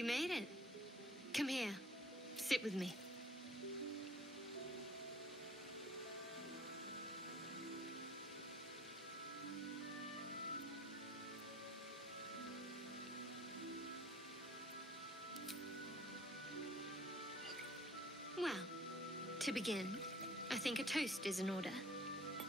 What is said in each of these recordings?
You made it. Come here. Sit with me. Well, to begin, I think a toast is in order.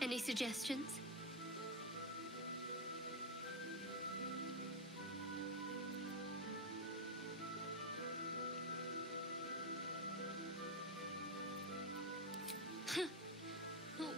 Any suggestions?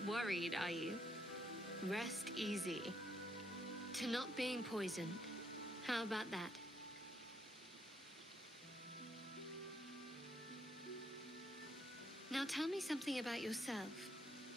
Worried, are you? Rest easy. To not being poisoned. How about that? Now tell me something about yourself.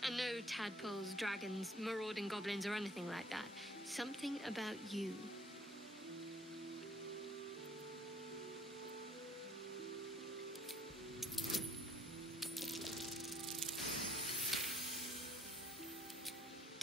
And no tadpoles, dragons, marauding goblins, or anything like that. Something about you.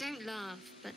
Don't laugh, but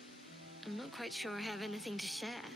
I'm not quite sure I have anything to share.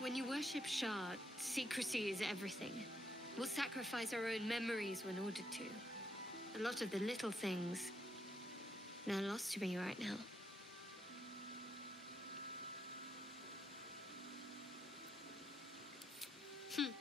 When you worship Shar, secrecy is everything. We'll sacrifice our own memories when ordered to. A lot of the little things they're lost to me right now. Hmm,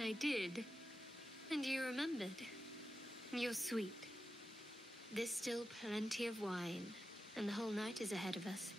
I did. And you remembered. You're sweet. There's still plenty of wine, and the whole night is ahead of us.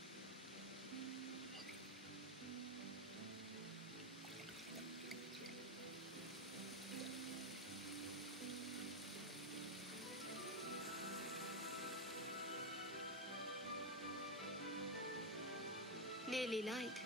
Nearly light.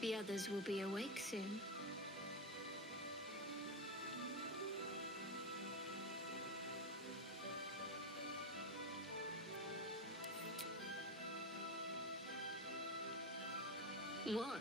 The others will be awake soon. What?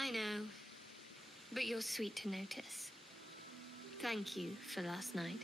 I know. But you're sweet to notice. Thank you for last night.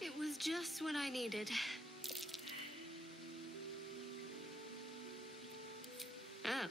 It was just what I needed. Oh,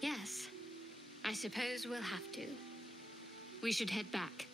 yes. I suppose we'll have to. We should head back.